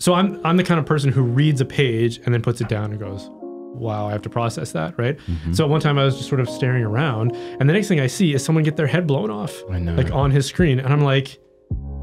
So I'm I'm the kind of person who reads a page and then puts it down and goes, "Wow, I have to process that." Right. Mm-hmm. So at one time I was just sort of staring around, and the next thing I see is someone get their head blown off, I know. like on his screen, and I'm like,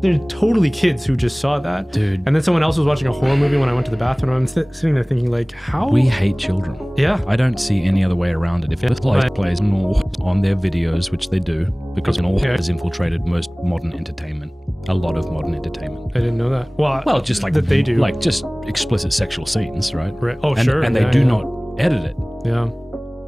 "They're totally kids who just saw that." Dude. And then someone else was watching a horror movie when I went to the bathroom. I'm sit- sitting there thinking, like, how? We hate children. yeah. I don't see any other way around it. If Yeah, it plays, right. plays more on their videos, which they do, because all Okay. has infiltrated most modern entertainment, a lot of modern entertainment. I didn't know that. Well, Well, just like that they do. like just explicit sexual scenes, right? Right. Oh, and, sure. And they yeah, do yeah. not edit it. Yeah.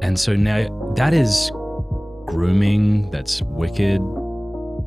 And so now that is grooming, that's wicked,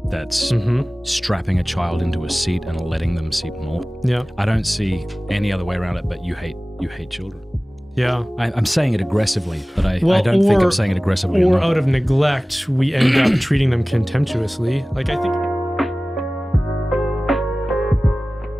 that's Mm-hmm. strapping a child into a seat and letting them see more. Yeah. I don't see any other way around it, but you hate you hate children. Yeah. I, I'm saying it aggressively, but I, I don't think I'm saying it aggressively. Or enough. out of neglect, we end up treating them contemptuously. Like I think.